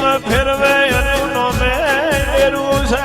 ચિત્ત ફેરવે એનું નોમે ડેરું છે.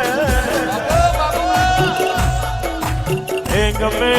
એ ગમે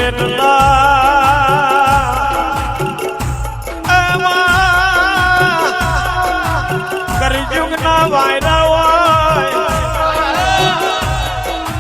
કરિયુગના વાયરા હોય.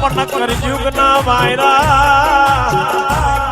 પણ કરિયુગના વાયરા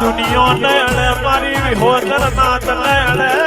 દુનિયો ને મારી વિહોદર નાત ને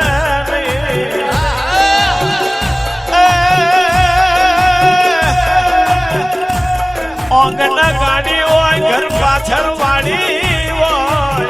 ઓંગણ ગાડી હોય ઘર પાછળ વાડી હોય.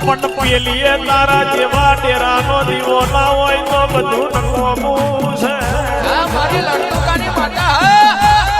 પણ પેલીએ તારા જેવા ડેરાનો દીવો ના હોય તો બધું નકોમું છે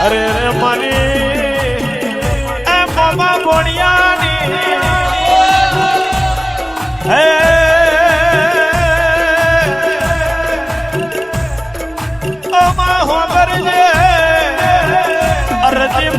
અરે રે મારી એ મોમા ગોણિયાની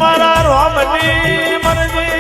મારા રોમની મરજી.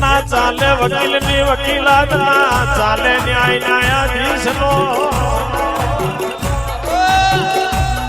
ના ચાલે વકીલની વકીલાત, ના ચાલે ન્યાય ન્યાયાધીશ નો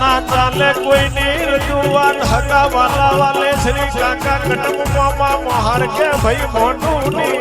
ના ચાલે કોઈની રજૂઆત હકા વાલા વાલે શ્રી કાકા કટુંબમાં મહાર કે ભાઈ મોટું ની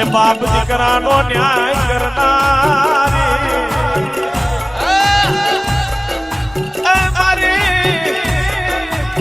એ બાપ દીકરાનો ન્યાય કરનારી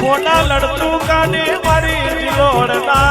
કોના લડતું કાને મારી દિલોડના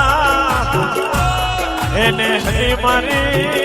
એને હરી મારી,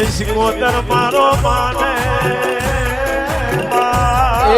એ સિકોતર મારો માને.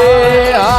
એ આ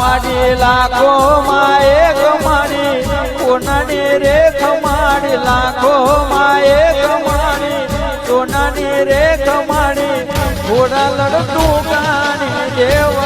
મારી લાખો માં એક મારી કોનાની રે ખમાડી લાખો માં એક મારી, સોનાની રે ખમાડી ઘોડા લડતું કાની દેવ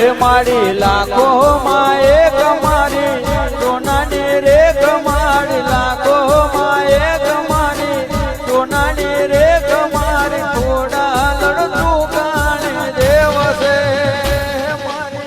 એ મારી લાખો માં એક મારી સોનાની રે કમાડી લાખો માં એક મારી સોનાની રે કમાડી થોડા લડતું કાણે દેવ છે. મારી